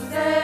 birthday.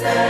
say